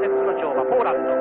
絶不の跳はポーランド。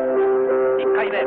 1回目。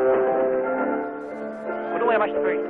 子供山一人。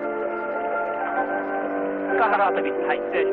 塚原敦美はい失礼します。